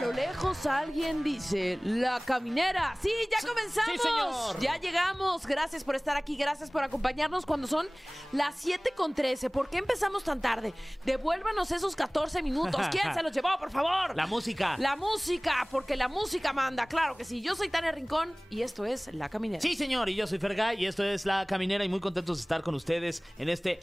Lo lejos alguien dice, la caminera. Sí, ya comenzamos. sí, señor. Ya llegamos. Gracias por estar aquí, gracias por acompañarnos cuando son las 7 con 13. ¿Por qué empezamos tan tarde? Devuélvanos esos 14 minutos. ¿Quién se los llevó, por favor? La música. La música, porque la música manda, claro que sí. Yo soy Tania Rincón y esto es La Caminera. Sí, señor, y yo soy Fergay y esto es La Caminera y muy contentos de estar con ustedes en este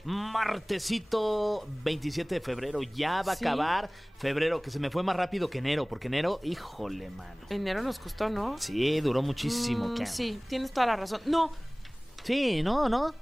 martesito 27 de febrero. Ya va a Sí. acabar febrero, que se me fue más rápido que enero, porque enero, híjole, mano. Enero nos costó, ¿no? Sí, duró muchísimo. Mm, sí, tienes toda la razón. No, Sí, no, no.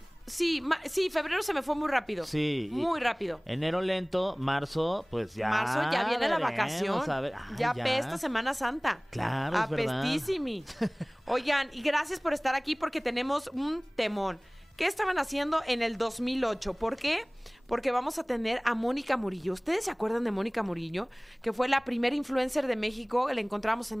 sí, ma- sí, febrero se me fue muy rápido. Sí. Muy rápido. Enero lento, marzo, pues ya. Marzo ya viene la vacación. a ver. Ay, ya apesta Semana Santa. Claro, es verdad. Apestísimi. Oigan, y gracias por estar aquí porque tenemos un temón. ¿Qué estaban haciendo en el 2008? ¿Por qué? Porque vamos a tener a Mónica Murillo. ¿Ustedes se acuerdan de Mónica Murillo? Que fue la primera influencer de México, la encontramos en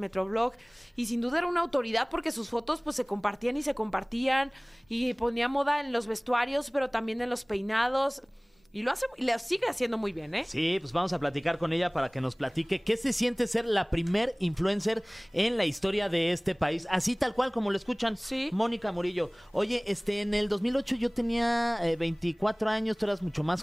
Metroblog y sin duda era una autoridad porque sus fotos pues se compartían y se compartían y ponía moda en los vestuarios, pero también en los peinados y lo hace y lo sigue haciendo muy bien, ¿eh? Sí, pues vamos a platicar con ella para que nos platique qué se siente ser la primer influencer en la historia de este país. Así tal cual como lo escuchan. Sí. Mónica Murillo. Oye, este, en el 2008 yo tenía eh, 24 años, tú eras mucho más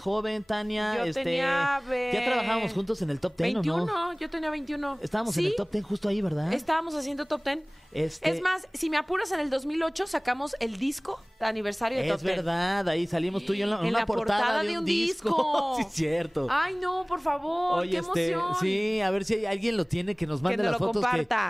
joven, Tania. Yo este, tenía Ya trabajábamos juntos en el Top 10, 21, ¿o no? yo tenía 21. Estábamos en el Top 10 justo ahí, ¿verdad? Estábamos haciendo top 10. Este- Es más, si me apuras, en el 2008 sacamos el disco de aniversario de Es top 10. verdad, ahí salimos tú y yo en, la- en En una la portada de un disco. sí, cierto. Ay, no, por favor, Oye, qué este, emoción. sí, a ver si alguien lo tiene, que nos mande las lo fotos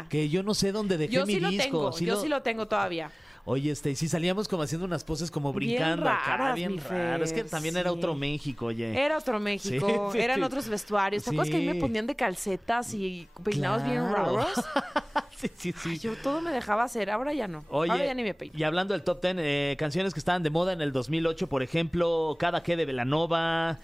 que, yo no sé dónde dejé yo mi sí lo disco. tengo, Sí yo lo- sí lo tengo todavía. Oye, este, y sí salíamos como haciendo unas poses como Bien brincando acá, raras, bien mi raro. Es que también era otro México, oye. Era otro México, Sí, sí, eran otros vestuarios. ¿Te acuerdas que a mí me ponían de calcetas y peinados bien raros? sí, sí, sí. Yo todo me dejaba hacer, ahora ya no. Oye, ahora ya ni me peino. y hablando del top 10, eh, canciones que estaban de moda en el 2008, por ejemplo, Cada que de Velanova,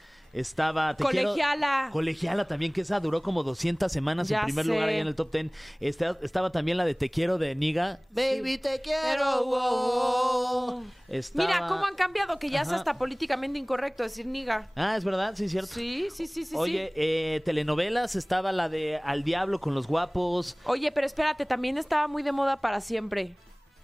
estaba... Te quiero- Colegiala. Colegiala también, que esa duró como 200 semanas Ya en primer sé. lugar ahí en el top 10. Esta- estaba también la de Te quiero de Niga. Baby, te quiero. Pero, wow, wow. wow. Estaba- Mira cómo han cambiado, que ya es hasta políticamente incorrecto decir niga. Ah, es verdad, sí, cierto. Sí, sí, sí, sí. Oye, sí. eh, telenovelas, estaba la de Al Diablo con los guapos. Oye, pero espérate, también estaba muy de moda para siempre.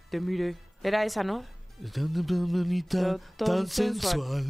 Te mire. Era esa, ¿no? Tan bonita, Tan tan sensual. sensual.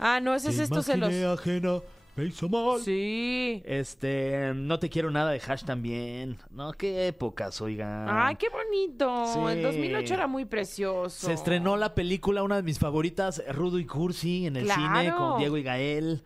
Ah, no, ese es esto se los. imaginé ajena, me hizo mal. Sí. Este, No te quiero nada de Hash también. No, qué épocas, oigan. Ay, qué bonito. Sí. El 2008 era muy precioso. Se estrenó la película, una de mis favoritas, Rudo y Cursi, en el Claro. cine con Diego y Gael.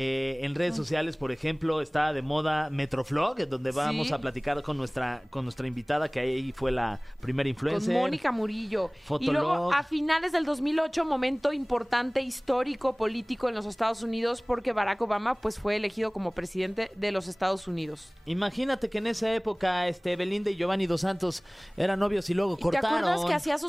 Eh, en redes sociales, por ejemplo, está de moda Metroflog, donde vamos Sí. a platicar con nuestra, con nuestra invitada, que ahí fue la primera Con influencer. Mónica Murillo. Y Fotolog. luego, a finales del 2008, momento importante, histórico, político en los Estados Unidos, porque Barack Obama pues fue elegido como presidente de los Estados Unidos. Imagínate que en esa época este Belinda y Giovanni Dos Santos eran novios y luego ¿Y ¿Te cortaron. acuerdas que hacía su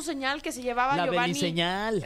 señal que se llevaba La Giovanni.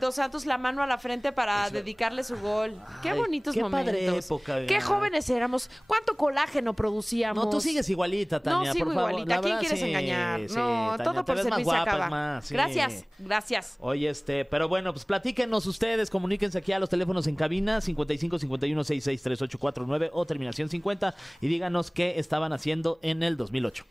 Dos Santos la mano a la frente para dedicarle su gol? Qué bonitos qué momentos. padre época, Qué jóvenes éramos. ¿Cuánto colágeno producíamos? No, tú sigues igualita, Tania, No, sigo por favor. igualita. ¿A quién quieres sí, engañar? sí, no, Tania, todo por más servicio se guapa, acaba. más, sí. Gracias, gracias. Oye, este, pero bueno, pues platíquenos ustedes, comuníquense aquí a los teléfonos en cabina 55 51 66 3849 o terminación 50 y díganos qué estaban haciendo en el 2008.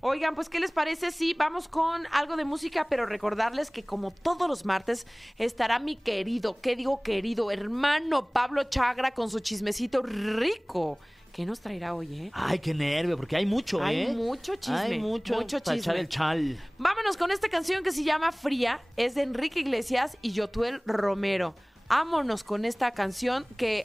Oigan, pues, ¿qué les parece? Sí, vamos con algo de música, pero recordarles que como todos los martes estará mi querido, ¿qué digo querido? Hermano Pablo Chagra con su chismecito rico. ¿Qué nos traerá hoy, eh? Ay, qué nervio, porque hay mucho, Hay ¿eh? mucho chisme, Hay mucho, mucho para echar chisme. el chal. Vámonos con esta canción que se llama Fría, es de Enrique Iglesias y Yotuel Romero. Ámonos con esta canción que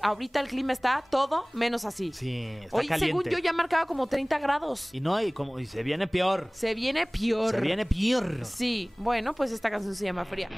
ahorita el clima está todo menos así. Sí, está Hoy, caliente. según yo, ya marcaba como 30 grados. Y no, y como y se viene peor. Se viene peor. Se viene peor. Sí, bueno, pues esta canción se llama Fría.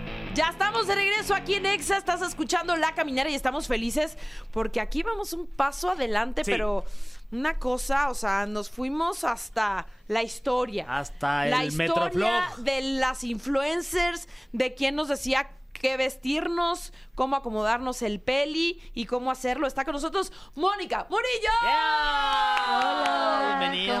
Ya estamos de regreso aquí en Exa, estás escuchando La Caminera y estamos felices porque aquí vamos un paso adelante, Sí. pero una cosa, o sea, nos fuimos hasta la historia. Hasta la el historia Metroflog. de las influencers, de quién nos decía qué vestirnos, cómo acomodarnos el peli y cómo hacerlo. Está con nosotros Mónica Murillo. ¡Yeah! Hola. Bienvenida,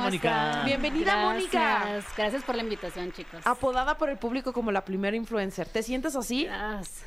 Mónica. Bienvenida, Mónica. Gracias. Por la invitación, chicos. Apodada por el público como la primera influencer. ¿Te sientes así? Gracias.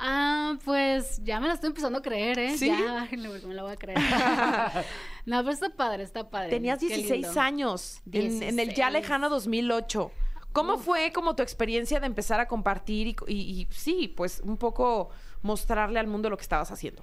Ah, pues ya me la estoy empezando a creer, ¿eh? ¿Sí? Ya, me la voy a creer. no, pero está padre, está padre. Tenías Qué 16 lindo. años en, en el ya 16. lejano 2008. ¿Cómo fue como tu experiencia de empezar a compartir y, y- y sí, pues un poco mostrarle al mundo lo que estabas haciendo?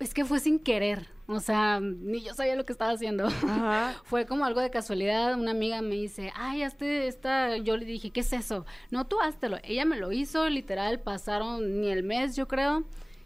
Es que fue sin querer. O sea, ni yo sabía lo que estaba haciendo. Ajá. Fue como algo de casualidad. Una amiga me dice, ay, este, esta. Yo le dije, ¿qué es eso? No, tú háztelo. Ella me lo hizo, literal, pasaron ni el mes, yo creo.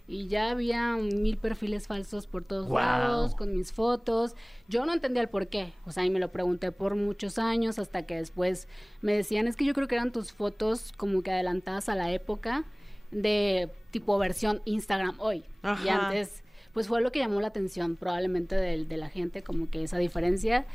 Y ya había mil perfiles falsos por todos Guau. lados, con mis fotos. Yo no entendía el por qué. O sea, y me lo pregunté por muchos años, hasta que después me decían, es que yo creo que eran tus fotos como que adelantadas a la época de tipo versión Instagram hoy. Y antes pues fue lo que llamó la atención probablemente de, de la gente, como que esa diferencia.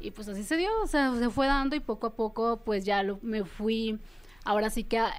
Y pues así se dio, o sea, se fue dando y poco a poco pues ya lo- me fui, ahora sí que a-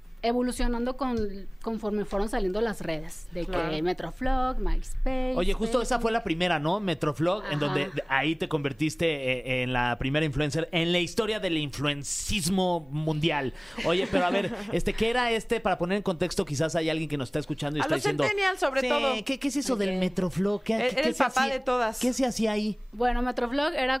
evolucionando con, conforme fueron saliendo las redes, de Claro. que Metroflog, MySpace. Oye, justo esa fue la primera, ¿no? Metroflog, en donde de- ahí te convertiste eh, en la primera influencer en la historia del influencismo mundial. Oye, pero a ver, este, ¿qué era este? Para poner en contexto, quizás hay alguien que nos está escuchando y A está los diciendo. sobre Sí, todo. ¿qué, qué es eso del. Metroflog? ¿Qué, el qué se papá hacía- de todas. ¿Qué se hacía ahí? Bueno, Metroflog era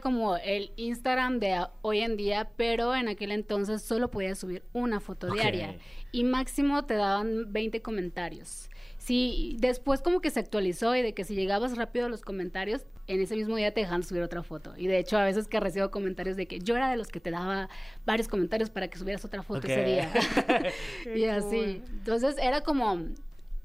como el Instagram de hoy en día, pero en aquel entonces solo podías subir una foto Ok. diaria y máximo te daban 20 comentarios. Sí, después como que se actualizó y de que si llegabas rápido a los comentarios, en ese mismo día te dejaban subir otra foto. Y de hecho a veces que recibo comentarios de que yo era de los que te daba varios comentarios para que subieras otra foto Ok. ese día. y así. Entonces era como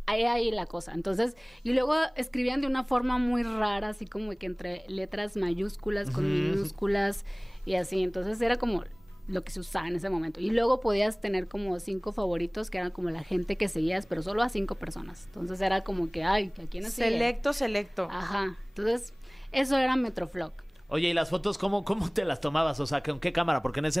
ahí ahí la cosa. Entonces, y luego escribían de una forma muy rara, así como que entre letras mayúsculas con minúsculas y así. Entonces era como lo que se usaba en ese momento. Y luego podías tener como cinco favoritos que eran como la gente que seguías, pero solo a cinco personas. Entonces era como que, ay, ¿a quién sigue? Selecto, selecto. Ajá. Entonces, eso era Metroflog. Oye, ¿y las fotos cómo, cómo te las tomabas? O sea, ¿con qué cámara? Porque en ese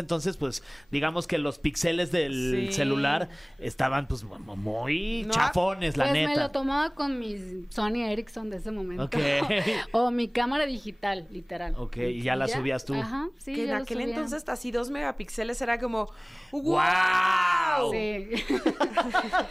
entonces, pues, digamos que los píxeles del Sí. celular estaban, pues, mu- muy No, chafones, la pues me neta. lo tomaba con mi Sony Ericsson de ese momento. Ok. o mi cámara digital, literal. Ok, y ya la subías tú. Ajá, sí. que en lo aquel subía. entonces así dos megapíxeles era como ¡Wow! ¡Guau! Sí.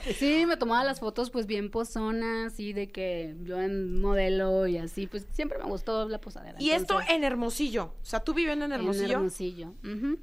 sí, me tomaba las fotos pues bien pozonas y de que yo en modelo y así, pues siempre me gustó la posadera. Y esto Entonces, en Hermosillo. O sea, tú viviendo en Hermosillo. En Hermosillo.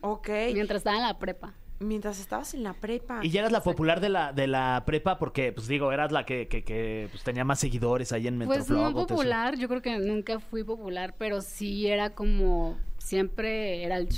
Ok. Mientras estaba en la prepa. Mientras estabas en la prepa. Y ya eras la popular de la, de la prepa porque, pues digo, eras la que, que, que, pues, tenía más seguidores ahí en Pues Metroflog. no o te- popular, yo creo que nunca fui popular, pero sí era como, siempre era el...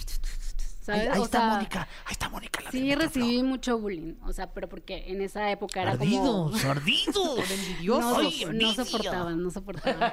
¿Sabes? Ahí, ahí O está sea, Mónica, ahí está Mónica. La Sí, recibí mucho bullying, o sea, pero porque en esa época era Ardidos, como... ardidos. No, Ay, so- no soportaban, no soportaban.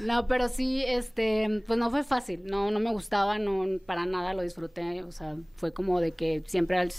No, pero sí, este, pues no fue fácil, no, no me gustaba, no, para nada lo disfruté, o sea, fue como de que siempre era el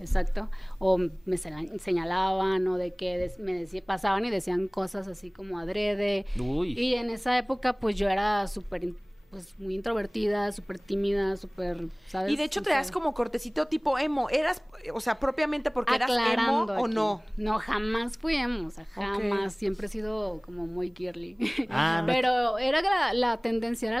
exacto, o me señalaban, o de que me decía, pasaban y decían cosas así como adrede, Uy. y en esa época, pues yo era súper, pues muy introvertida, súper tímida, súper, ¿sabes? Y de hecho O te das como cortecito tipo emo. ¿Eras, o sea, propiamente porque eras emo o no? No, jamás fui emo, o sea, jamás. Siempre he sido como muy girly. Ah, no- Pero era la, la tendencia, era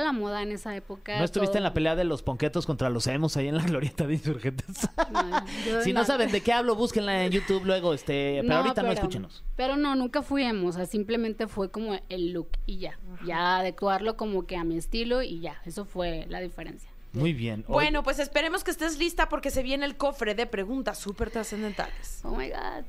la moda en esa época. ¿No estuviste todo- en la pelea de los ponquetos contra los emos ahí en la glorieta de insurgentes? No, si no no. saben de qué hablo, búsquenla en YouTube luego, este, pero ahorita no escúchenos. Pero no, nunca fui emo, o sea, simplemente fue como el look y ya. Ya adecuarlo como que a mi estilo y ya. Eso fue la diferencia. Muy bien. Hoy- Bueno, pues esperemos que estés lista porque se viene el cofre de preguntas súper trascendentales. Oh my God.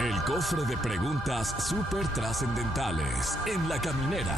El cofre de preguntas súper trascendentales en la caminera.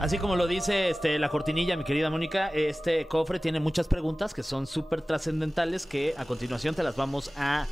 Así como lo dice este, la cortinilla, mi querida Mónica, este cofre tiene muchas preguntas que son súper trascendentales que a continuación te las vamos a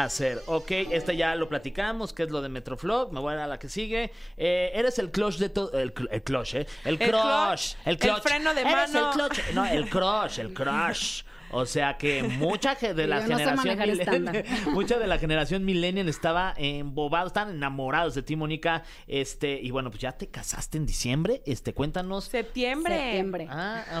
hacer. Ok, este ya lo platicamos, que es lo de Metroflog, me voy a la que sigue. Eh, eres el clutch de todo... El, cl- el clutch, ¿eh? El El crush. El, el clutch. freno de Eres mano. el clutch. No, el crush, el crush. O sea que mucha de la no generación millennial, mucha de la generación millennial estaba embobado, estaban enamorados de ti, Mónica. Este, y bueno, pues ya te casaste en diciembre. Este, cuéntanos. Septiembre. Septiembre. Ah,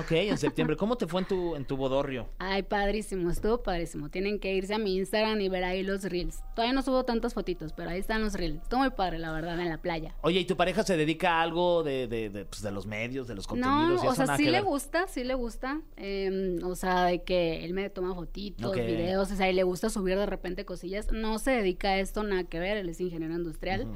ok, en septiembre. ¿Cómo te fue en tu, en tu bodorrio? Ay, padrísimo, estuvo padrísimo. Tienen que irse a mi Instagram y ver ahí los reels. Todavía no subo tantas fotitos, pero ahí están los reels. Estuvo muy padre, la verdad, en la playa. Oye, ¿y tu pareja se dedica a algo de, de, de, pues, de los medios, de los No, contenidos? y o sea, sí le gusta, sí le gusta. eh, o sea, de que él me toma fotitos, videos, o sea, y le gusta subir de repente cosillas. No se dedica a esto, nada que ver, él es ingeniero industrial.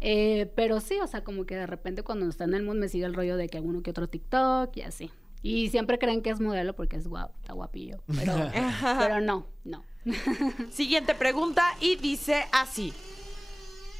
Eh, pero sí, o sea, como que de repente cuando está en el mood me sigue el rollo de que alguno que otro TikTok y así. Y siempre creen que es modelo porque es guapo, está guapillo. Pero, pero no, no. Siguiente pregunta y dice así.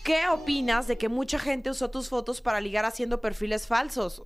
¿Qué opinas de que mucha gente usó tus fotos para ligar haciendo perfiles falsos?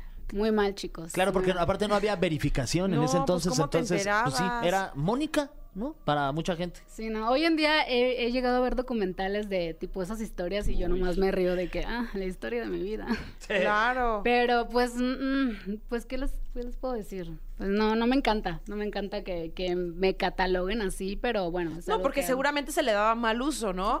Muy mal, chicos. Claro, porque Muy- aparte no había verificación en No, ese pues, entonces. ¿cómo te entonces, pues sí, era Mónica, ¿no? Para mucha gente. Sí, no. Hoy en día he, he llegado a ver documentales de tipo esas historias y yo nomás me río de que, ah, la historia de mi vida. Claro. Pero pues, mm, pues, ¿qué les, qué les puedo decir? Pues no, no me encanta. No me encanta que, que me cataloguen así, pero bueno. es No, porque que- seguramente se le daba mal uso, ¿no?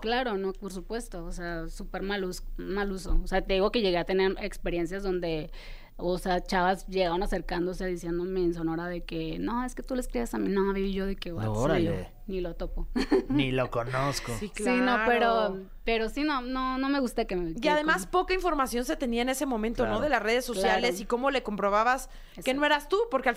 Claro, no, por supuesto. O sea, súper mal, us- mal uso. O sea, te digo que llegué a tener experiencias donde, o sea, chavas llegaron acercándose diciéndome en Sonora de que, no, es que tú le escribes a mi novio y yo de que, "What?" Órale. Sí, ni lo topo. Ni lo conozco. Sí, Sí, no, pero, pero sí, no, no, no me gusta que me... Y además como- poca información se tenía en ese momento, ¿no? Claro. De las redes sociales Claro. y cómo le comprobabas que no eras tú, porque al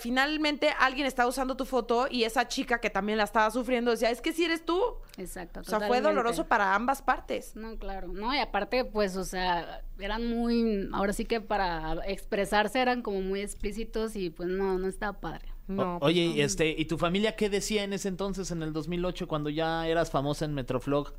finalmente alguien estaba usando tu foto y esa chica que también la estaba sufriendo decía, es que si eres tú. Exacto. O sea, fue doloroso para ambas partes. No, claro, no, y aparte, pues, o sea, eran muy, ahora sí que para expresarse eran como muy explícitos y pues no, no estaba padre. No, O- pues Oye, no. y este, ¿y tu familia qué decía en ese entonces, en el 2008, cuando ya eras famosa en Metroflog?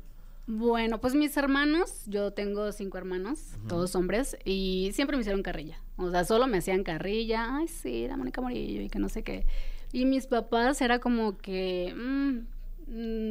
Bueno, pues mis hermanos, yo tengo cinco hermanos, todos hombres, y siempre me hicieron carrilla. O sea, solo me hacían carrilla, ay, sí, la Mónica Morillo y que no sé qué. Y mis papás era como que, mm,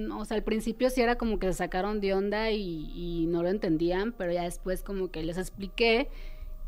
mm, o sea, al principio sí era como que se sacaron de onda y, y no lo entendían, pero ya después como que les expliqué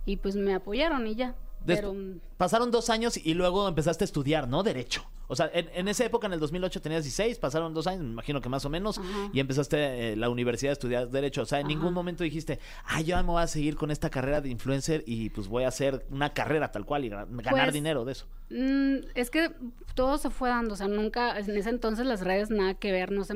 y pues me apoyaron y ya. Pero Pasaron dos años y luego empezaste a estudiar, ¿no? Derecho. O sea, en, en esa época, en el 2008, tenías 16, pasaron dos años, me imagino que más o menos, Ajá. y empezaste eh, la universidad a estudiar Derecho. O sea, en Ajá. ningún momento dijiste, ah, yo me voy a seguir con esta carrera de influencer y pues voy a hacer una carrera tal cual y ga- ganar Pues, dinero de eso. Mm, es que todo se fue dando, o sea, nunca, en ese entonces las redes nada que ver, no se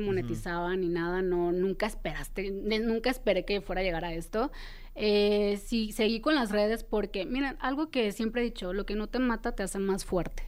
monetizaban ni nada, no, nunca esperaste, nunca esperé que fuera a llegar a esto. Eh, sí, seguí con las redes porque, miren, algo que siempre he dicho, lo que no te mata te hace más fuerte.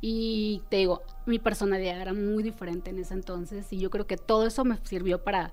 Y te digo, mi personalidad era muy diferente en ese entonces y yo creo que todo eso me sirvió para,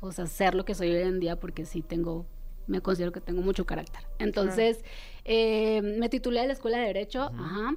o sea, ser lo que soy hoy en día porque sí tengo, me considero que tengo mucho carácter. Entonces, eh, me titulé de la Escuela de Derecho, ajá,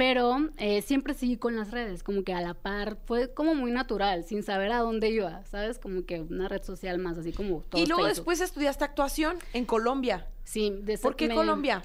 pero eh, siempre seguí con las redes, como que a la par, fue como muy natural, sin saber a dónde iba, ¿sabes? Como que una red social más, así como todo Y luego Facebook. después estudiaste actuación en Colombia. Sí, de ¿Por qué me- Colombia?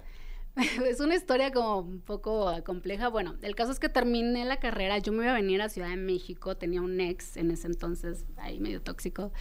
es una historia como un poco compleja. Bueno, el caso es que terminé la carrera, yo me iba a venir a Ciudad de México, tenía un ex en ese entonces, ahí medio tóxico.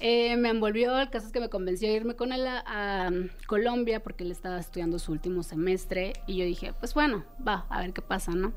Eh, me envolvió, el caso es que me convenció a irme con él a, a, um, Colombia porque él estaba estudiando su último semestre y yo dije, pues bueno, va, a ver qué pasa, ¿no?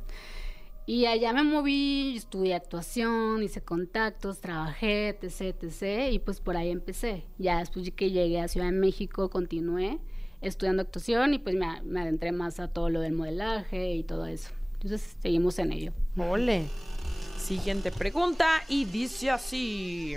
Y allá me moví, estudié actuación, hice contactos, trabajé, etc, etc, y pues por ahí empecé. Ya después que llegué a Ciudad de México, continué estudiando actuación y pues me, me adentré más a todo lo del modelaje y todo eso. Entonces seguimos en ello. Ole. Siguiente pregunta y dice así.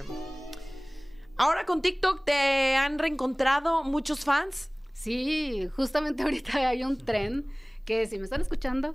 Ahora con TikTok te han reencontrado muchos fans. Sí, justamente ahorita hay un tren que si me están escuchando,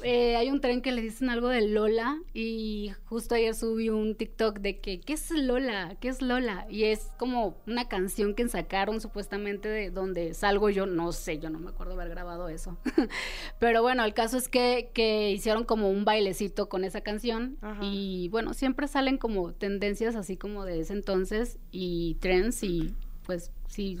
eh, hay un tren que le dicen algo de Lola y justo ayer subí un TikTok de que, ¿qué es Lola? ¿Qué es Lola? Y es como una canción que sacaron supuestamente de donde salgo yo, no sé, yo no me acuerdo haber grabado eso. Pero bueno, el caso es que, que hicieron como un bailecito con esa canción Ajá. y bueno, siempre salen como tendencias así como de ese entonces y trends y pues sí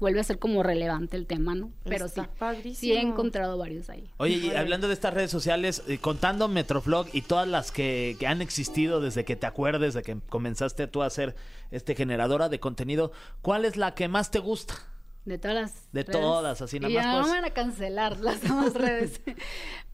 vuelve a ser como relevante el tema, ¿no? Pero Está sí, padrísimo. sí he encontrado varios ahí. Oye, y hablando de estas redes sociales, eh, contando Metroflog y todas las que, que han existido desde que te acuerdes, de que comenzaste tú a ser este generadora de contenido, ¿cuál es la que más te gusta? De todas las De redes. todas, así, nada y más ya no me van a cancelar las demás redes.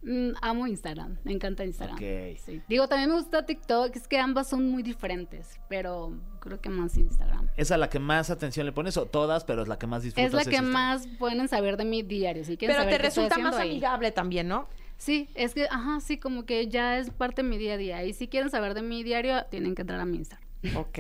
Mm, Amo Instagram, me encanta Instagram. Ok. Sí. Digo, también me gusta TikTok, es que ambas son muy diferentes, pero creo que más Instagram. ¿Es a la que más atención le pones o todas, pero es la que más disfrutas? Es la que Instagram? más pueden saber de mi diario. Si Pero saber te resulta más ahí. amigable también, ¿no? Sí, es que, ajá, sí, como que ya es parte de mi día a día. Y si quieren saber de mi diario, tienen que entrar a mi Instagram. Ok.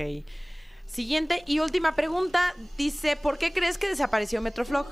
Siguiente y última pregunta. Dice, ¿por qué crees que desapareció Metroflog?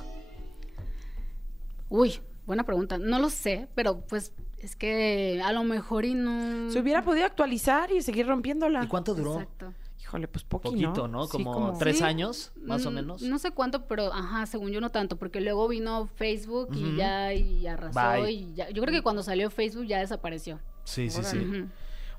Uy, buena pregunta. No lo sé, pero pues es que a lo mejor y no. Se hubiera podido actualizar y seguir rompiéndola. ¿Y cuánto duró? Exacto. Híjole, pues poquito, Poquito, ¿no? Sí, Como, tres Sí. años, más o Mm, menos. No sé cuánto, pero ajá, según yo no tanto, porque luego vino Facebook y ya y arrasó Bye. y ya. Yo creo que cuando salió Facebook ya desapareció. Sí, sí, sí.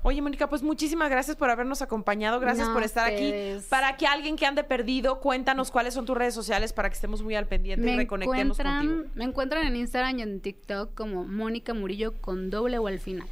Oye, Mónica, pues muchísimas gracias por habernos acompañado. Gracias No, por estar ustedes. aquí. Para que alguien que ande perdido, cuéntanos cuáles son tus redes sociales para que estemos muy al pendiente y reconectemos contigo. me encuentran en Instagram y en TikTok como Mónica Murillo con doble o al final.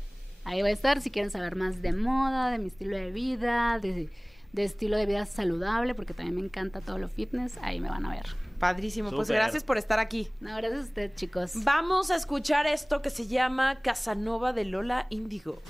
Ahí va a estar si quieren saber más de moda, de mi estilo de vida, de, de estilo de vida saludable, porque también me encanta todo lo fitness. Ahí me van a ver. Padrísimo. Pues gracias por estar aquí. No, gracias a usted, chicos. Vamos a escuchar esto que se llama Casanova de Lola Índigo.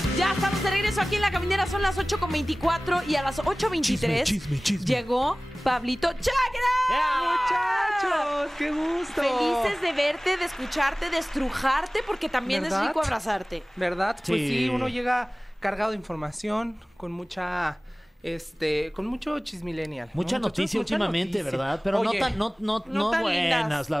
Ya estamos de regreso aquí en la caminera, son las 8.24 y a las 8.23 Chisme, chisme, chisme. llegó Pablito Chagra. Muchachos, qué gusto. Felices de verte, de escucharte, de estrujarte, porque también es rico abrazarte. ¿Verdad? Pues Sí. sí, uno llega cargado de información, con mucha este, con mucho chismillennial. ¿no, Mucha noticia Mucha últimamente, noticia. ¿verdad? Pero no tan, no, no, no no tan buenas, lindas. la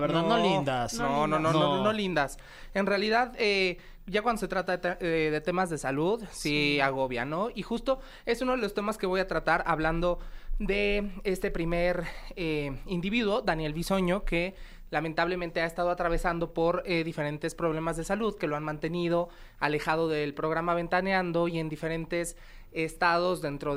verdad, no, lindas. No, no, no, no, No. no lindas. En realidad, eh, ya cuando se trata de, eh, de temas de salud, sí, agobia, ¿no? Y justo es uno de los temas que voy a tratar hablando de este primer eh, individuo, Daniel Bisoño, que lamentablemente ha estado atravesando por eh, diferentes problemas de salud que lo han mantenido alejado del programa Ventaneando y en diferentes estados dentro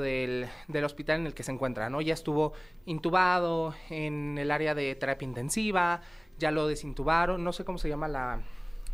del, del hospital en el que se encuentra, ¿no? Ya estuvo intubado en el área de terapia intensiva, ya lo desintubaron, no sé cómo se llama la...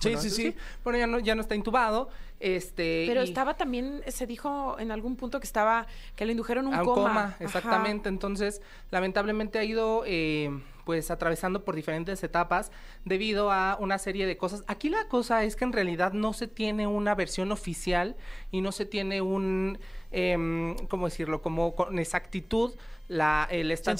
Sí, bueno, sí, sí. Bueno, ya no, ya no está intubado, este... Pero y- estaba también, se dijo en algún punto que estaba, que le indujeron un a un coma. coma, Ajá. exactamente. Entonces, lamentablemente ha ido eh, pues atravesando por diferentes etapas debido a una serie de cosas. Aquí la cosa es que en realidad no se tiene una versión oficial y no se tiene un, em, ¿cómo decirlo? Como con exactitud la, el Han estatus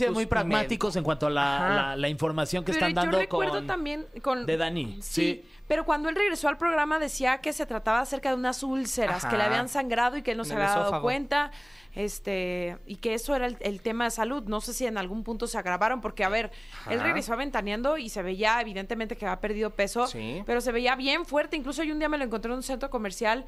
sido muy pragmáticos médico. en cuanto a la, la- la información que Pero están yo dando recuerdo con... también con... de Dani, Sí, sí. pero cuando él regresó al programa decía que se trataba acerca de unas úlceras, que le habían sangrado y que él no se había dado cuenta, este, y que eso era el, el tema de salud. No sé si en algún punto se agravaron, porque a ver, él regresó aventaneando y se veía evidentemente que había perdido peso, Sí. pero se veía bien fuerte. Incluso yo un día me lo encontré en un centro comercial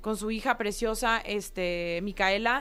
con su hija preciosa, este, Micaela,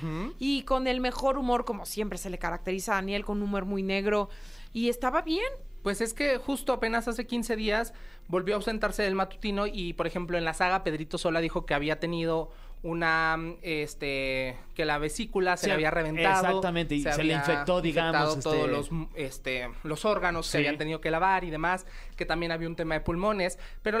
y con el mejor humor, como siempre se le caracteriza a Daniel, con un humor muy negro, y estaba bien. Pues es que justo apenas hace 15 días volvió a ausentarse del matutino y, por ejemplo, en la saga Pedrito Sola dijo que había tenido una, este, que la vesícula se Sí, le había reventado. exactamente, y se le había infectó, digamos, infectado este- todos los, este, los órganos Sí. se habían tenido que lavar y demás, que también había un tema de pulmones, pero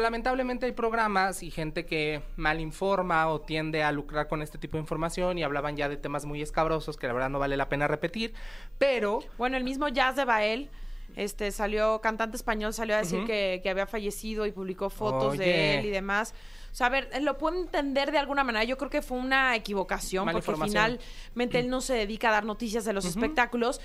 lamentablemente hay programas y gente que mal informa o tiende a lucrar con este tipo de información y hablaban ya de temas muy escabrosos que la verdad no vale la pena repetir, pero Bueno, el mismo Jazz de Bael, este, salió, cantante español, salió a decir que, que había fallecido y publicó fotos de él y demás. O sea, a ver, lo puedo entender de alguna manera. Yo creo que fue una equivocación, Mala porque finalmente él no se dedica a dar noticias de los espectáculos,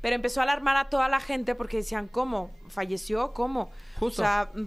pero empezó a alarmar a toda la gente porque decían, ¿cómo? ¿Falleció? ¿Cómo? Justo. O sea, mm,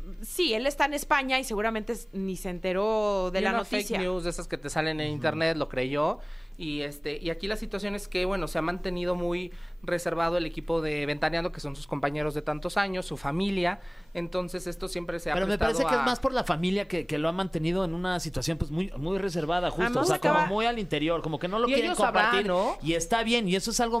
sí, él está en España y seguramente ni se enteró de Y la una noticia. fake news de esas que te salen en internet, lo creyó. Y este, y aquí la situación es que, bueno, se ha mantenido muy reservado el equipo de Ventaneando, que son sus compañeros de tantos años, su familia. Entonces, esto siempre se ha Pero me parece que es más por la familia que, que lo ha mantenido en una situación pues muy, muy reservada, justo. Además, o sea, acaba- como muy al interior, como que no lo Y quieren sabrán, compartir. ¿no? Y está bien, y eso es algo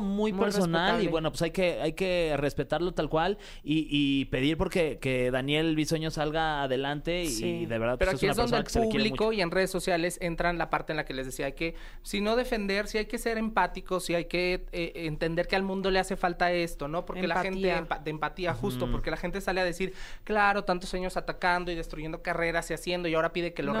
muy, Muy personal. respetable. Y bueno, pues hay que, hay que respetarlo tal cual y, y pedir porque que Daniel Bisoño salga adelante y, de verdad Pero pues, aquí es, una donde el público y en redes sociales entran la parte en la que les decía, que, si no defender, si hay que ser empáticos, si hay que eh, entender que al mundo le hace falta esto, ¿no? Porque la gente empa- de empatía justo, porque la gente sale a decir, claro, tantos años atacando y destruyendo carreras y haciendo y ahora pide que lo No,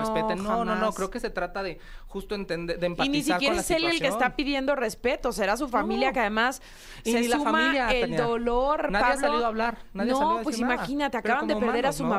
respeten. No, no, no, creo que se trata de justo entender, de Y empatizar ni siquiera con la es él el que está pidiendo respeto, será su familia No. que además Y se ni la suma familia, el Tania. dolor. Nadie ha salido a hablar, nadie ha no, salido a pues decir nada. imagínate, acaban de perder a su ¿no?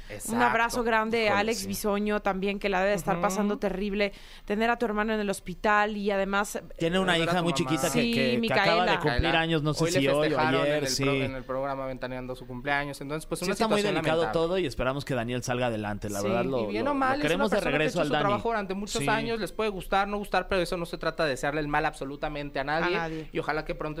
Mamá. Un Exacto. abrazo grande a Alex sí. Bisoño también, que la debe estar pasando terrible. Tener a tu hermano en el hospital y además Tiene una hija muy mamá. chiquita que, Sí, que- que acaba de cumplir Micaela. años, no sé Hoy si hoy o ayer, en el, sí. pro- en el programa ventaneando su cumpleaños. Entonces, pues Sí, una está muy delicado lamentable. todo y esperamos que Daniel salga adelante, la Sí, verdad lo, y bien lo- o mal, lo es queremos una de que regreso hecho al Dani. trabajo durante muchos Sí. años, les puede gustar, no gustar, pero eso no se trata de desearle el mal absolutamente a nadie. A nadie. Y ojalá que pronto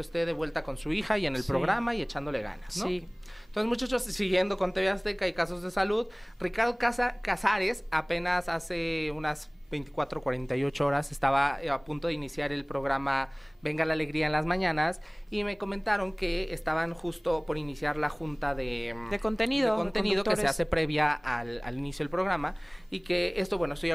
esté de vuelta con su hija y en el Sí. programa y echándole ganas, ¿no? Sí. Entonces, muchachos, siguiendo con TV Azteca y casos de salud, Ricardo Casa- Casares apenas hace unas 24, 48 horas estaba eh, a punto de iniciar el programa Venga la Alegría en las mañanas y me comentaron que estaban justo por iniciar la junta de, De contenido, de de contenido que se hace previa al, al inicio del programa y que esto, bueno, esto ya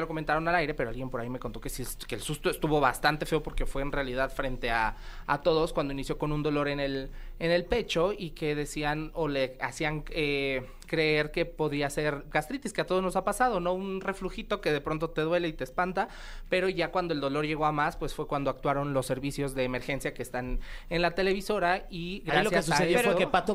lo comentaron al aire, pero alguien por ahí me contó que, sí, que el susto estuvo bastante feo porque fue en realidad frente a, a todos cuando inició con un dolor en el, en el pecho y que decían o le hacían eh, creer que podría ser gastritis, que a todos nos ha pasado, ¿no? Un reflujito que de pronto te duele y te espanta, pero ya cuando el dolor llegó a más, pues fue cuando actuaron los servicios de emergencia que están en la televisora y Ahí gracias lo que a sucedió eso- fue que Pato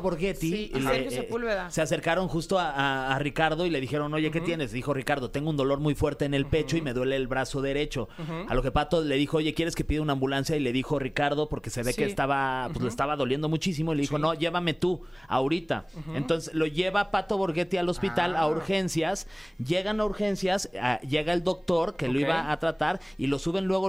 Borghetti Sí, y le- Sergio Sepúlveda. se acercaron justo a, a- a Ricardo y le dijeron, oye, ¿qué tienes? Dijo Ricardo, tengo un dolor muy fuerte en el pecho y me duele el brazo derecho. A lo que Pato le dijo, oye, ¿quieres que pida una ambulancia? Y le dijo Ricardo, porque se ve que estaba, pues le estaba doliendo muchísimo, y le dijo, no, llévame tú, ahorita. Entonces lo lleva Pato Borghetti al hospital Ah. a urgencias, llegan a urgencias, ah, llega el doctor que lo iba a tratar y lo suben luego,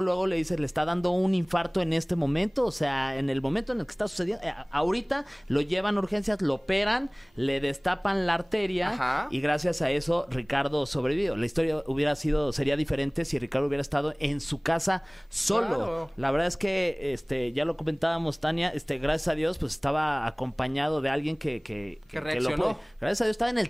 luego le dice, le está dando un infarto en este momento, o sea, en el momento en el que está sucediendo, eh, ahorita lo llevan a urgencias, lo operan, le destapan la arteria Ajá. y gracias a eso Ricardo sobrevivió. La historia hubiera sido, sería diferente si Ricardo hubiera estado en su casa solo. Claro. La verdad es que, este, ya lo comentábamos, Tania, este, gracias a Dios, pues estaba acompañado de alguien que, que, Que lo reaccionó. puede- gracias a Dios estaba en el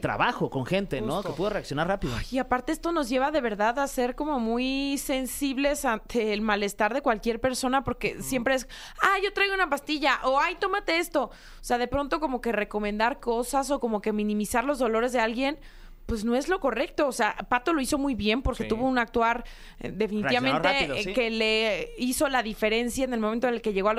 trabajo con gente, ¿no? Que pudo reaccionar rápido. Y aparte esto nos lleva de verdad a ser como muy sensibles ante el malestar de cualquier persona porque siempre es, ah, yo traigo una pastilla o ay, tómate esto. O sea, de pronto como que recomendar cosas o como que minimizar los dolores de alguien. Pues no es lo correcto. O sea, Pato lo hizo muy bien porque Sí. tuvo un actuar eh, definitivamente rápido, eh, sí. que le hizo la diferencia en el momento en el que llegó al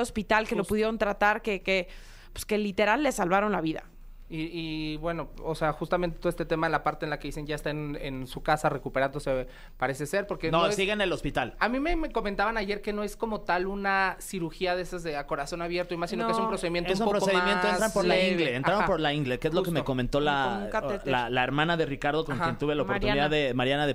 hospital, que lo pudieron tratar, que, que, pues que literal le salvaron la vida. Y, y, bueno, o sea, justamente todo este tema, la parte en la que dicen ya está en, en su casa recuperándose, parece ser, porque No, es- sigue en el hospital. A mí me, me comentaban ayer que no es como tal una cirugía de esas de a corazón abierto y más, sino que es un No, procedimiento Es un un poco procedimiento, más entran por la ingle, entraron Ajá. por la ingle, que es lo que me comentó la, la, la hermana de Ricardo, con Ajá. quien tuve la oportunidad Mariana. de, Mariana, de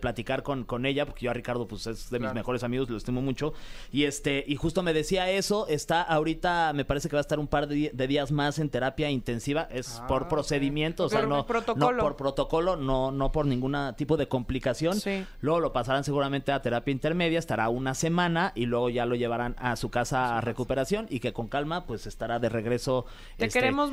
platicar con, con ella, porque yo a Ricardo, pues es de mis Claro. mejores amigos, lo estimo mucho. Y este, y justo me decía eso, está ahorita, me parece que va a estar un par de días más en terapia intensiva, es Ah, por procedimiento, o sea, Por no, protocolo. no por protocolo, no, no por ningún tipo de complicación. Sí. Luego lo pasarán seguramente a terapia intermedia, estará una semana y luego ya lo llevarán a su casa a recuperación y que con calma pues estará de regreso. este, Te queremos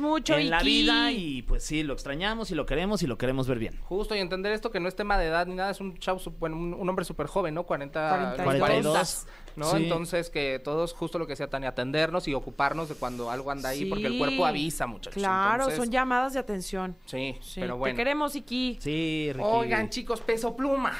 mucho, en la vida y pues sí, lo extrañamos y lo queremos y lo queremos ver bien. Justo, y entender esto que no es tema de edad ni nada, es un chavo, bueno, un, un hombre súper joven, ¿no? 40, 42. 42, ¿no? sí. Entonces, que todos, justo lo que sea Tania, atendernos y ocuparnos de cuando algo anda ahí, porque el cuerpo avisa, muchachos. Claro, Entonces, son llamadas de atención. Sí, Sí, pero Te bueno. queremos, Iki. Sí, Ricky. Oigan, chicos, peso pluma.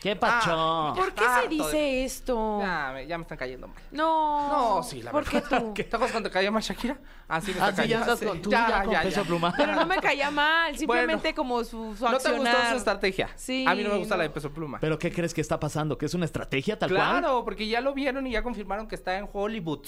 ¿Qué pacho? Ah, ¿Por qué se dice de- esto? Ya, me, ya me están cayendo mal. No. No, sí, la ¿Por qué verdad. tú? ¿Te acuerdas cuando caía mal Shakira? Ah, sí, me Ah, está sí, ya cayendo. andas con tú ya con peso pluma. Pero no me caía mal, simplemente Bueno, como su, su ¿No te accionar. gustó su estrategia? Sí, A mí no me gusta no. la de peso pluma. ¿Pero qué crees que está pasando? ¿Que es una estrategia tal cual? Claro, porque ya lo vieron y ya confirmaron que está en Hollywood.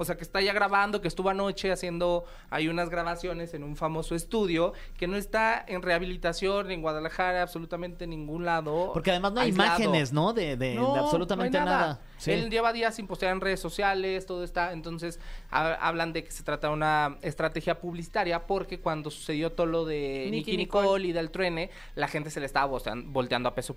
O sea, que está ya grabando, que estuvo anoche haciendo hay unas grabaciones en un famoso estudio, que no está en rehabilitación en Guadalajara, absolutamente en ningún lado. Porque además no hay aislado. imágenes, ¿no? De, de- de absolutamente no hay nada. Sí. Él lleva días sin postear en redes sociales, todo está. Entonces, ha- hablan de que se trata de una estrategia publicitaria porque cuando sucedió todo lo de Nicky Nicole. Nicole y del truene, la gente se le estaba voltean- volteando a peso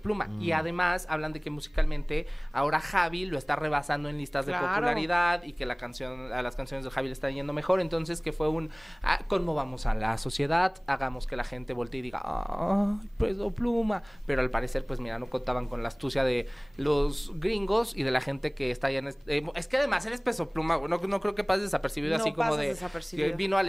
pluma. Y Mm. además, hablan de que musicalmente ahora Javi lo está rebasando en listas de popularidad y que la canción, a las canciones de Javi le están yendo mejor. Entonces, que fue un ah, conmovamos a la sociedad, hagamos que la gente voltee y diga, ¡ay, peso pluma! Pero al parecer, pues mira, no contaban con la astucia de los gringos y de la gente que está allá en... est- eh, es que además eres peso pluma. No, no creo que pases desapercibido No así como de... que vino al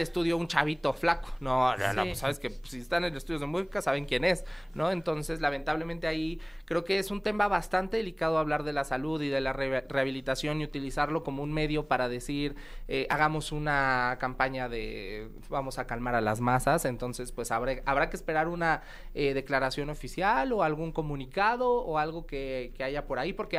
estudio un chavito flaco. No, no, no, Sí. pues sabes que si están en el estudio de música saben quién es, ¿no? Entonces, lamentablemente ahí creo que es un tema bastante delicado hablar de la salud y de la re- rehabilitación y utilizarlo como un medio para decir, eh, hagamos una campaña de vamos a calmar a las masas. Entonces, pues habrá, habrá que esperar una eh, declaración oficial o algún comunicado o algo que, que haya por ahí, porque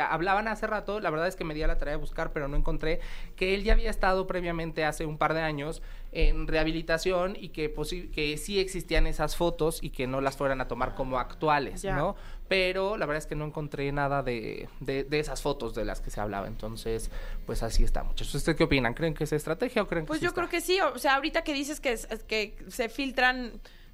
hablaban hace rato, la verdad es que me di a la tarea de buscar, pero no encontré, que él ya había estado previamente hace un par de años en rehabilitación y que, que sí existían esas fotos y que no las fueran a tomar como actuales, Ya. ¿no? Pero la verdad es que no encontré nada de, de, de esas fotos de las que se hablaba, entonces, pues así está, muchachos. ¿Ustedes qué opinan? ¿Creen que es estrategia o creen que Pues yo está? creo que sí, o sea, ahorita que dices que, que se filtran,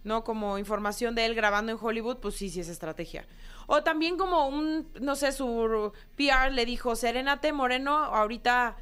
¿no? Como información de él grabando en Hollywood, pues sí, sí es estrategia. O también como un, no sé, su PR le dijo, Serénate Moreno, ahorita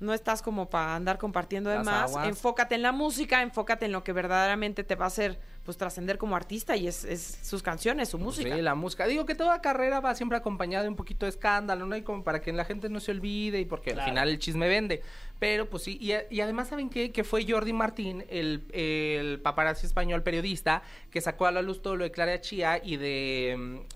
no estás como para andar compartiendo de más, enfócate en la música, enfócate en lo que verdaderamente te va a hacer, pues, trascender como artista y es, es sus canciones, su música. Sí, la música. Digo que toda carrera va siempre acompañada de un poquito de escándalo, ¿no? Y como para que la gente no se olvide y porque Claro. al final el chisme vende. Pero pues sí, y, y además saben qué? que fue Jordi Martín, el, el paparazzi español periodista, que sacó a la luz todo lo de Clara Chía y de, mm,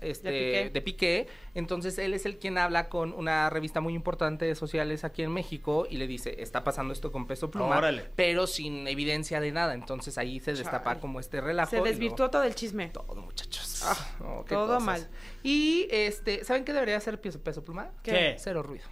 este, De Piqué. de Piqué. Entonces él es el quien habla con una revista muy importante de sociales aquí en México y le dice, está pasando esto con peso pluma, Órale. pero sin evidencia de nada. Entonces ahí se destapa Chale. como este relajo. Se luego- desvirtuó todo el chisme. todo, muchachos. Ah, qué todo cosas. mal. Y este, ¿saben qué debería hacer peso, peso pluma? ¿Qué? Cero ruido.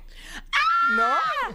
¡Ah! ¿No?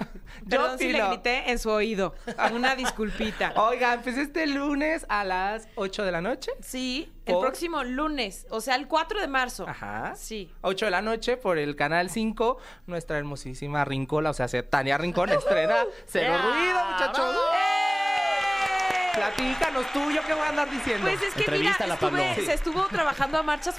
Perdón si le grité en su oído. Una disculpita. Oigan, pues este lunes a las 8 de la noche. Sí, el próximo lunes, o sea, el 4 de marzo. Ajá. Sí. 8 de la noche por el canal 5, nuestra hermosísima Rincola, o sea, se- Tania Rincón estrena Cero ¡Ya! Ruido, muchachos. ¡Eh! Platícanos tú, yo qué voy a andar diciendo. Pues es que mira, estuve- Sí. se estuvo trabajando a marchas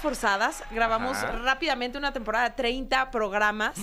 forzadas. Grabamos Ajá. rápidamente una temporada de 30 programas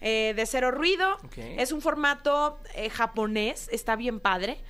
eh, de cero ruido. Es un formato eh, japonés, está bien padre.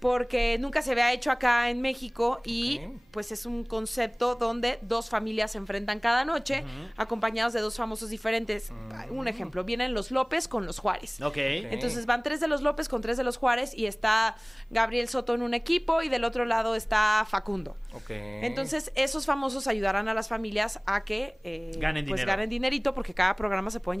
Porque nunca se había hecho acá en México y pues es un concepto donde dos familias se enfrentan cada noche, acompañados de dos famosos diferentes. Mm. Un ejemplo, vienen los López con los Juárez. Ok. Entonces van tres de los López con tres de los Juárez y está Gabriel Soto en un equipo y del otro lado está Facundo. Ok. Entonces esos famosos ayudarán a las familias a que eh, Ganen pues dinero. ganen dinerito porque cada programa se pueden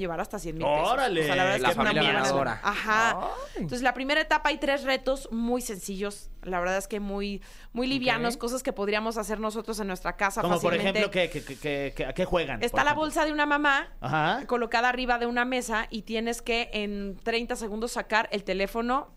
llevar hasta 100 mil pesos. ¡Órale! O sea, la verdad es La que es una familia muy buena ganadora. lana. Ajá. Ay. Entonces la primera etapa hay tres retos muy sencillos. La verdad es que muy, muy livianos, cosas que podríamos hacer nosotros en nuestra casa Como por ejemplo, ¿qué, qué, qué- qué- qué- a qué juegan? Está la bolsa de una mamá Ajá. colocada arriba de una mesa y tienes que en 30 segundos sacar el teléfono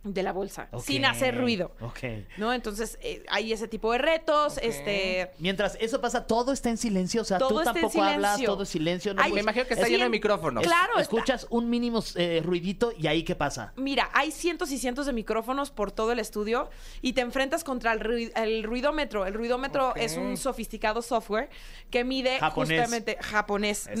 de la bolsa sin hacer ruido. Ok. ¿No? Entonces eh, hay ese tipo de retos, este Mientras eso pasa, todo está en silencio. O sea, Todo tú está en tampoco hablas, silencio. todo es silencio. No Me imagino que está es- lleno de micrófonos. es- Claro, está- Escuchas un mínimo eh, ruidito y ahí qué pasa. Mira, hay cientos y cientos de micrófonos por todo el estudio y te enfrentas contra el, rui- el ruidómetro. El ruidómetro es un sofisticado software que mide Japonés. justamente japonés. Eso.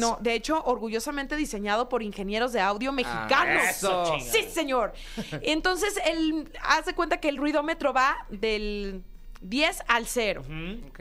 No, de hecho, orgullosamente diseñado por ingenieros de audio mexicanos. eso, sí, señor. Entonces, el, haz de cuenta que el ruidómetro va del 10 al 0. Ok.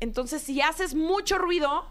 Entonces, si haces mucho ruido,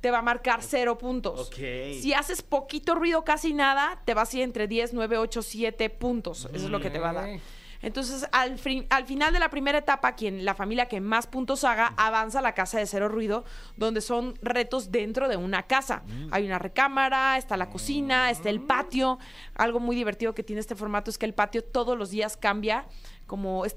te va a marcar cero puntos. Ok. Si haces poquito ruido, casi nada, te va a ir entre 10, 9, 8, 7 puntos. Eso es lo que te va a dar. Ok. Entonces, al, fin- al final de la primera etapa, quien la familia que más puntos haga, avanza a la casa de cero ruido, donde son retos dentro de una casa. Hay una recámara, está la cocina, está el patio. Algo muy divertido que tiene este formato es que el patio todos los días cambia. Como es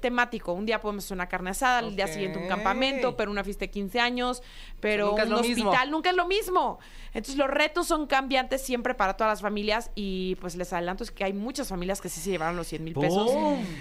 temático. Un día podemos hacer una carne asada, al día siguiente un campamento, pero una fiesta de 15 años, pero Nunca un mismo. hospital, nunca es lo mismo. Entonces los retos son cambiantes siempre para todas las familias y pues les adelanto es que hay muchas familias que sí se llevaron los 100 mil pesos.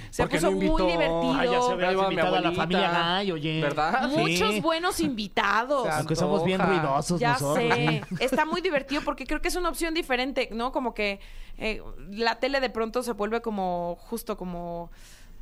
Se ¿Por qué puso no muy divertido. Ya se invitado a la familia oye. ¿Verdad? Sí. Muchos buenos invitados. Aunque somos bien ruidosos Ya nosotros. sé, está muy divertido porque creo que es una opción diferente, ¿no? Como que eh, la tele de pronto se vuelve como justo como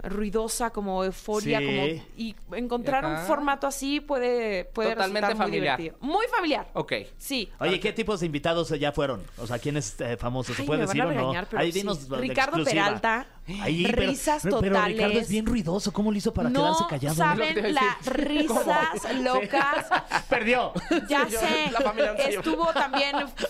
ruidosa, como euforia, Sí. como y encontrar un formato así puede puede Totalmente muy familiar. divertido. Muy familiar. Ok. Sí. Oye, ¿qué tipos de invitados ya fueron? O sea, ¿quiénes eh, famosos? ¿Se puede decir a o no? pero Ahí sí. dinos de Ricardo exclusiva. Peralta, Ahí, pero- risas pero, Pero Ricardo totales. es bien ruidoso. ¿Cómo lo hizo para no quedarse callado? saben las risas locas. Perdió. Ya Sí, yo- sé. la. Estuvo también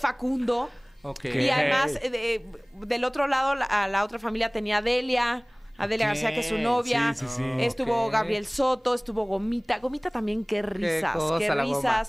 Facundo. Ok. Y además, eh, de- del otro lado, la, a la otra familia tenía Delia. A Delia Ok, García, que es su novia. sí, sí, sí. Estuvo. Gabriel Soto, estuvo Gomita. Gomita también, qué risas, qué, cosa, Goma.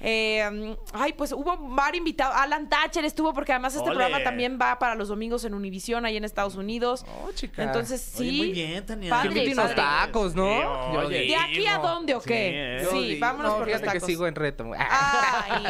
Eh, ay, pues hubo varios invitados. Alan Thatcher estuvo, porque además este Ole. programa también va para los domingos en Univisión, ahí en Estados Unidos. Oh, chica. Entonces, sí. Oye, muy bien, Tania. Padre, Que unos tacos, ¿no? Sí, Yo oye. ¿De aquí a dónde o qué? ¿eh? Sí, vámonos no, por los que sigo en reto. Ay.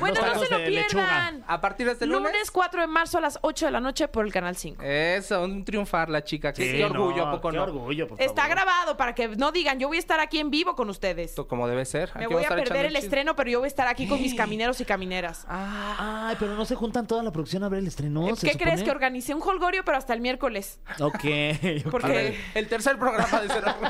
bueno, no se lo pierdan. A partir de este lunes. Lunes 4 de marzo a las 8 de la noche por el Canal 5. Eso, un triunfar la chica. Qué, Sí, qué orgullo, no, ¿a poco qué no? orgullo, por Está favor. grabado para que no digan, yo voy a estar aquí en vivo con ustedes. Esto como debe ser. Me voy a perder el estreno, pero yo voy a estar aquí con mis camineros y camineras. Ay, pero no se juntan toda la producción a ver el estreno. Eh, ¿se ¿Qué crees? supone? Que organicé un holgorio, pero hasta el miércoles. Ok. ok. Porque- El tercer programa de Cero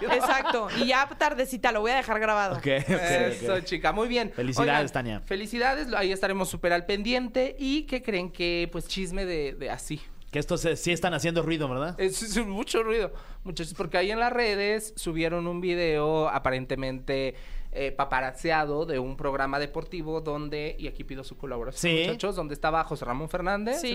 Ruido. Exacto. Y ya tardecita lo voy a dejar grabado. Ok. Eso, chica, muy bien. Felicidades, Tania. Felicidades, ahí estaremos súper al pendiente. ¿Y qué creen que, pues, chisme de, de así? Que estos eh, sí están haciendo ruido, ¿verdad? Es, es mucho ruido, muchachos, porque ahí en las redes subieron un video aparentemente eh, paparazziado de un programa deportivo donde, y aquí pido su colaboración, Sí. muchachos, donde estaba José Ramón Fernández, Sí. si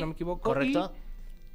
no me equivoco. ¿Correcto?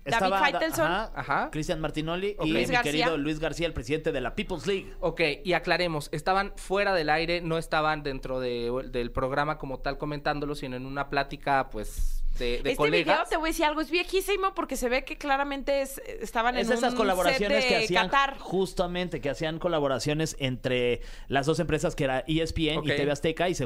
David Faitelson. Ajá, Ajá. Cristian Martinoli y Luis mi García. querido Luis García, el presidente de la People's League. y- Ok, y aclaremos, estaban fuera del aire, no estaban dentro de- del programa como tal comentándolo, sino en una plática, pues, de, de este colegas. video, te voy a decir algo, es viejísimo porque se ve que claramente es- estaban Es en esas un colaboraciones set que de hacían Qatar. justamente, que hacían colaboraciones entre las dos empresas que era ESPN y TV Azteca y se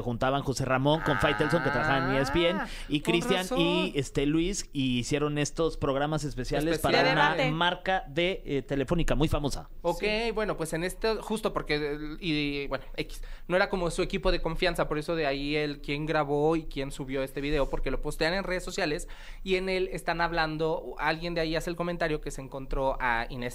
juntaban José Ramón con Faitelson que trabajaban en ESPN y Cristian y este Luis y hicieron estos programas especiales Especial. para De una debate. marca de eh, telefónica muy famosa. Ok, bueno, pues en este, justo porque, y bueno, X, no era como su equipo de confianza, por eso de ahí el quien grabó y quien subió este video, porque lo postean en redes sociales y en él están hablando, alguien de ahí hace el comentario que se encontró a Inés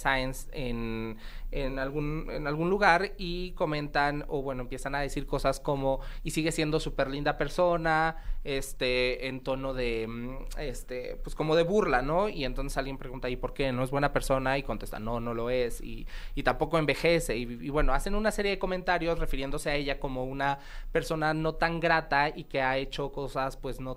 Sáenz en, en, algún, en algún lugar y comentan, o bueno, empiezan a decir cosas como, y sigue siendo súper linda persona, este, en tono de, mm, este, pues como de burla, ¿no? Y entonces alguien pregunta, ¿y por qué? ¿No es buena persona? Y contesta, no, no lo es, y, y tampoco envejece, y, y bueno, hacen una serie de comentarios refiriéndose a ella como una persona no tan grata y que ha hecho cosas pues no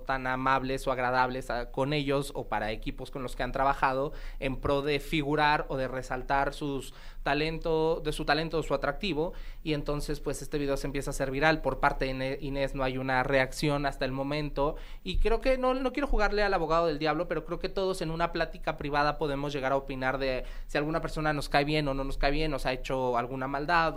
tan amables o agradables a- con ellos o para equipos con los que han trabajado en pro de figurar o de resaltar sus talento, de su talento, de su atractivo, y entonces pues este video se empieza a hacer viral. Por parte de Inés, no hay una reacción hasta el momento, y creo que no, no quiero jugarle al abogado del diablo, pero creo que todos en una plática privada podemos llegar a opinar de si alguna persona nos cae bien o no nos cae bien, nos ha hecho alguna maldad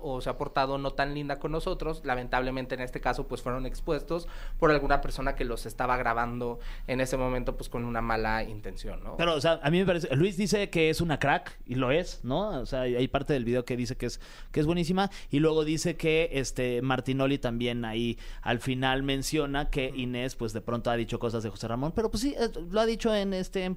o se ha portado no tan linda con nosotros, lamentablemente en este caso pues fueron expuestos por alguna persona que los estaba grabando en ese momento pues con una mala intención, ¿no? Pero, o sea, a mí me parece. Luis dice que es una crack, y lo es, ¿no? O sea, hay parte del video que dice que es, que es buenísima. Y luego dice que este Martinoli también ahí al final menciona que Inés, pues de pronto ha dicho cosas de José Ramón. Pero pues sí, eh, lo ha dicho en este en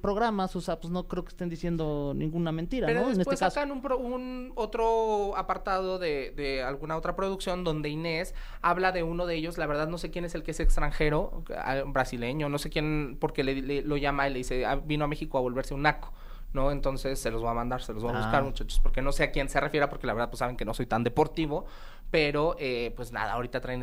programas. O sea, pues no creo que estén diciendo ninguna mentira, Pero ¿no? En después este caso. sacan un, pro- un otro apartado de, de alguna otra producción donde Inés habla de uno de ellos. La verdad no sé quién es el que es extranjero, brasileño, no sé quién, porque le, le- lo llama y le dice, "Ah, vino a México a volverse un naco. ¿no? Entonces se los voy a mandar, se los voy a Ah. buscar, muchachos, porque no sé a quién se refiere, porque la verdad, pues saben que no soy tan deportivo, pero eh, pues nada, ahorita traen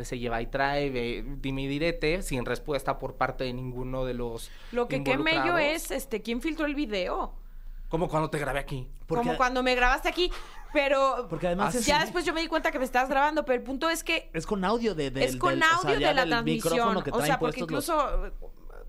ese lleva y trae, eh, dime y direte, sin respuesta por parte de ninguno de los. Lo que qué mello es, este, ¿quién filtró el video? Como cuando te grabé aquí. Porque- Como cuando me grabaste aquí, pero Porque además es- ya después yo me di cuenta que me estabas grabando, pero el punto es que Es con audio de, del- es con del- o sea, audio de la transmisión, micrófono que o sea, porque los-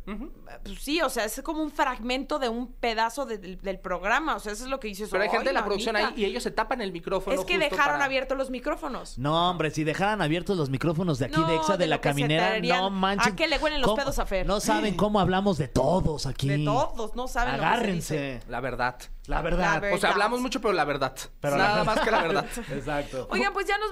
pues sí, o sea, es como un fragmento de un pedazo de- del, del programa, o sea, eso es lo que dices. Pero hay gente de la "Ay, producción ahí mamita". y ellos se tapan el micrófono. Es que justo dejaron para- abiertos los micrófonos. No, hombre, si dejaran abiertos los micrófonos de aquí No, de Exa de, de la caminera, no manches. ¿A qué le huelen los pedos a Fer? No saben cómo hablamos de todos aquí. De todos, no saben lo que se Agárrense. dice. La verdad. La verdad. La ver- O sea, Verdad. hablamos mucho, pero la verdad. Pero la Nada verdad. más que la verdad. Exacto. Oigan, pues ya nos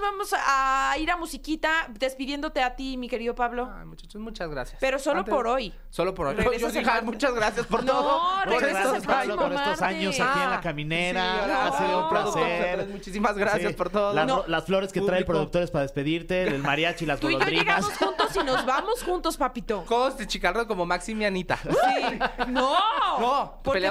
vamos a ir a musiquita, despidiéndote a ti, mi querido Pablo. Ay, muchachos, muchas gracias. Pero solo Antes- por hoy. Solo por hoy. Yo dije, martes. muchas gracias por No, todo. Muchas regresas gracias, el Pablo, por estos años aquí en la Ah, caminera. sí, ha sido un no, placer. Muchísimas gracias Sí. por todo. Las, No. las flores que trae el Público. productor es para despedirte, el mariachi, las Tú y yo golondrinas. llegamos juntos y nos vamos juntos, papito. Coste, chicarro como Maxi y Anita. Sí. No. No, Porque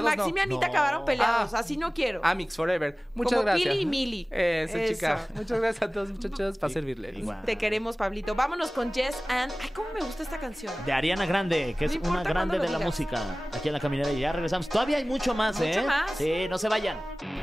Maxi y no. mi Anita No. acabaron peleados. Ah. Así no quiero. Amix Forever. Muchas Como gracias. Pili y Mili. Eso, Eso. chica. Muchas gracias a todos, muchachos, para servirles. Igual. Te queremos, Pablito. Vámonos con Jess and. Ay, cómo me gusta esta canción. De Ariana Grande, que es No una grande de la digas. música aquí en la caminera y ya regresamos. Todavía hay mucho más, ¿Mucho ¿eh? más? Sí, no se vayan.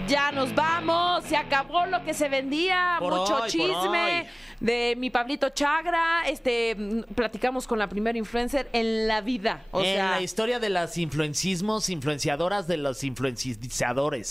Ya nos vamos, se acabó lo que se vendía, Por mucho hoy, por chisme hoy. de mi Pablito Chagra, este mm, platicamos con la primera influencer en la vida, o en sea, la historia de las influencismos, influenciadoras de los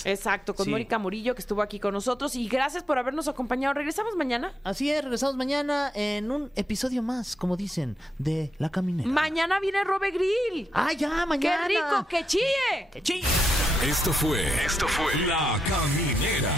exacto, con Sí. Mónica Murillo que estuvo aquí con nosotros y gracias por habernos acompañado. Regresamos mañana. Así es, regresamos mañana en un episodio más, como dicen, de La Caminera. Mañana viene Robe Grill. ¡Ah, ya, ¡Qué mañana! rico, que chille! ¡Qué chi! Esto fue. Esto fue. La Caminera.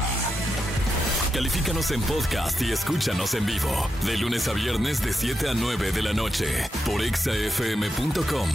Califícanos en podcast y escúchanos en vivo. De lunes a viernes, de 7 a 9 de la noche. Por exafm.com.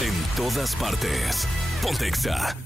En todas partes. Pontexa.